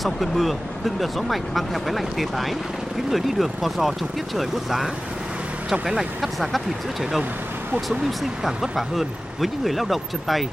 Sau cơn mưa, từng đợt gió mạnh mang theo cái lạnh tê tái, khiến người đi đường co giò trong tiết trời buốt giá. Trong cái lạnh cắt da cắt thịt giữa trời đông, cuộc sống mưu sinh càng vất vả hơn với những người lao động chân tay.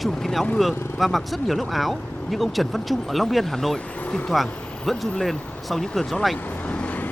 Trùm kín áo mưa và mặc rất nhiều lớp áo, nhưng ông Trần Văn Trung ở Long Biên, Hà Nội thỉnh thoảng vẫn run lên sau những cơn gió lạnh.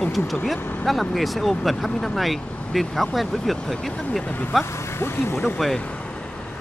Ông Trung cho biết đã làm nghề xe ôm gần 20 năm nay nên khá quen với việc thời tiết khắc nghiệt ở miền Bắc mỗi khi mùa đông về.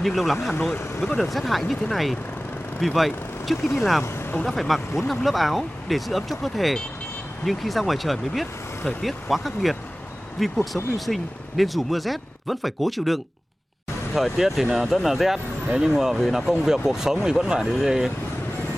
Nhưng lâu lắm Hà Nội mới có đợt rét hại như thế này. Vì vậy, trước khi đi làm, ông đã phải mặc 4 năm lớp áo để giữ ấm cho cơ thể. Nhưng khi ra ngoài trời mới biết thời tiết quá khắc nghiệt. Vì cuộc sống mưu sinh nên dù mưa rét vẫn phải cố chịu đựng. Thời tiết thì là rất là rét, thế nhưng mà vì là công việc cuộc sống thì vẫn phải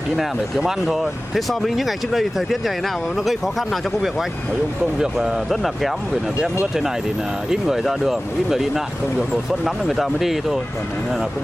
đi làm để kiếm ăn thôi. Thế so với những ngày trước đây thời tiết như nào nó gây khó khăn nào trong công việc của anh? Nói chung công việc là rất là kém vì là rét mướt thế này thì là ít người ra đường, ít người đi lại, công việc đột xuất lắm thì người ta mới đi thôi. Còn nên là cũng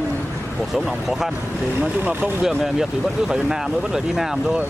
cuộc sống nó cũng khó khăn. Thì nói chung là công việc nghề nghiệp thì vẫn cứ phải làm thôi, vẫn phải đi làm thôi.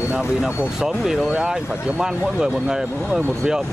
Vì là vì là cuộc sống thì thôi ai phải kiếm ăn, mỗi người một nghề, mỗi người một việc.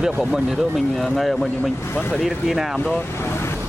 Việc của mình thì thôi mình nghề của mình thì mình vẫn phải đi đi làm thôi.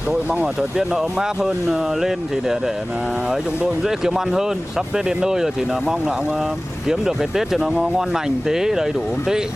Tôi mong là thời tiết nó ấm áp hơn ờ, lên thì để để là ấy chúng tôi cũng dễ kiếm ăn hơn. Sắp Tết đến nơi rồi thì là mong là ông ờ, kiếm được cái Tết cho nó ngon lành tí, đầy đủ tí.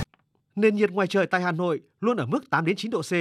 Nền nhiệt ngoài trời tại Hà Nội luôn ở mức 8 đến 9 độ C.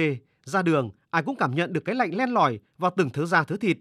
Ra đường, ai cũng cảm nhận được cái lạnh len lỏi vào từng thứ da thứ thịt.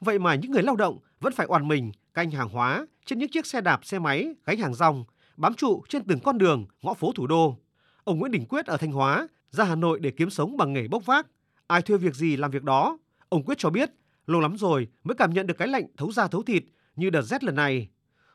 Vậy mà những người lao động vẫn phải oàn mình canh hàng hóa trên những chiếc xe đạp, xe máy, gánh hàng rong, bám trụ trên từng con đường, ngõ phố thủ đô. Ông Nguyễn Đình Quyết ở Thanh Hóa ra Hà Nội để kiếm sống bằng nghề bốc vác, ai thuê việc gì làm việc đó. Ông Quyết cho biết, lâu lắm rồi mới cảm nhận được cái lạnh thấu da thấu thịt như đợt rét lần này.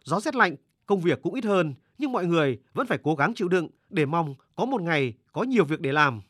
Gió rét lạnh, công việc cũng ít hơn, nhưng mọi người vẫn phải cố gắng chịu đựng để mong có một ngày có nhiều việc để làm.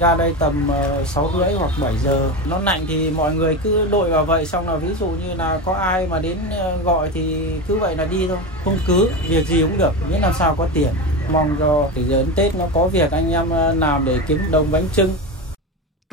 Ra đây tầm 6 rưỡi hoặc 7 giờ. Nó lạnh thì mọi người cứ đội vào vậy xong là ví dụ như là có ai mà đến gọi thì cứ vậy là đi thôi. Không cứ việc gì cũng được, miễn làm sao có tiền. Mong cho từ giờ đến Tết nó có việc anh em làm để kiếm đồng bánh trưng.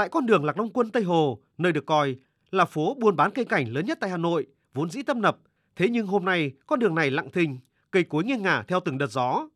Tại con đường Lạc Long Quân Tây Hồ, nơi được coi là phố buôn bán cây cảnh lớn nhất tại Hà Nội, vốn dĩ tâm nập, thế nhưng hôm nay con đường này lặng thinh, cây cối nghiêng ngả theo từng đợt gió.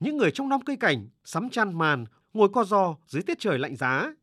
Những người trong năm cây cảnh sắm chăn màn, ngồi co ro dưới tiết trời lạnh giá,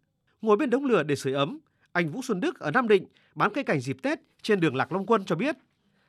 ngồi bên đống lửa để sưởi ấm. Anh Vũ Xuân Đức ở Nam Định bán cây cảnh dịp Tết trên đường Lạc Long Quân cho biết,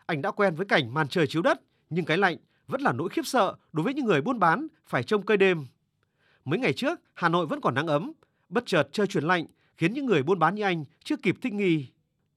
anh đã quen với cảnh màn trời chiếu đất, nhưng cái lạnh vẫn là nỗi khiếp sợ đối với những người buôn bán phải trông cây đêm. Mấy ngày trước, Hà Nội vẫn còn nắng ấm, bất chợt trời chuyển lạnh khiến những người buôn bán như anh chưa kịp thích nghi.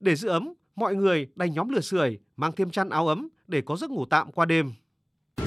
Để giữ ấm, mọi người đành nhóm lửa sưởi, mang thêm chăn áo ấm để có giấc ngủ tạm qua đêm.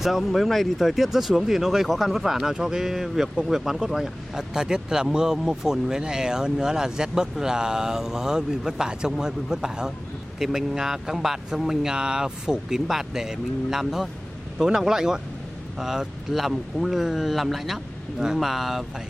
Dạ, mấy hôm nay thì thời tiết rất xuống thì nó gây khó khăn vất vả nào cho cái việc công việc bán cốt của anh ạ? À, thời tiết là mưa mưa phùn với lại hơn nữa là rét bức là hơi bị vất vả trông hơi bị vất vả hơn. Thì mình à, căng bạt xong mình à, phủ kín bạt để mình làm thôi. Tối nằm có lạnh không ạ? À, làm cũng làm lạnh lắm à. nhưng mà phải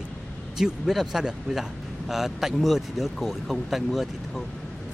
chịu biết làm sao được bây giờ. À, tạnh mưa thì đỡ cổi không tạnh mưa thì thôi.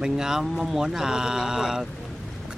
Mình à, mong muốn là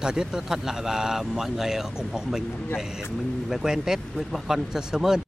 thời tiết thuận lợi và mọi người ủng hộ mình để mình về quê ăn Tết với bà con sớm hơn.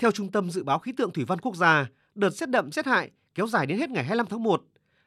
Theo Trung tâm Dự báo Khí tượng Thủy văn Quốc gia, đợt rét đậm rét hại kéo dài đến hết ngày 25 tháng 1.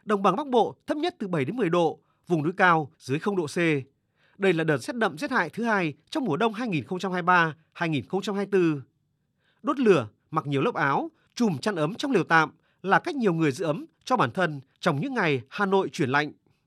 Đồng bằng Bắc Bộ thấp nhất từ 7 đến 10 độ, vùng núi cao dưới 0 độ C. Đây là đợt rét đậm rét hại thứ hai trong mùa đông 2023-2024. Đốt lửa, mặc nhiều lớp áo, chùm chăn ấm trong lều tạm là cách nhiều người giữ ấm cho bản thân trong những ngày Hà Nội chuyển lạnh.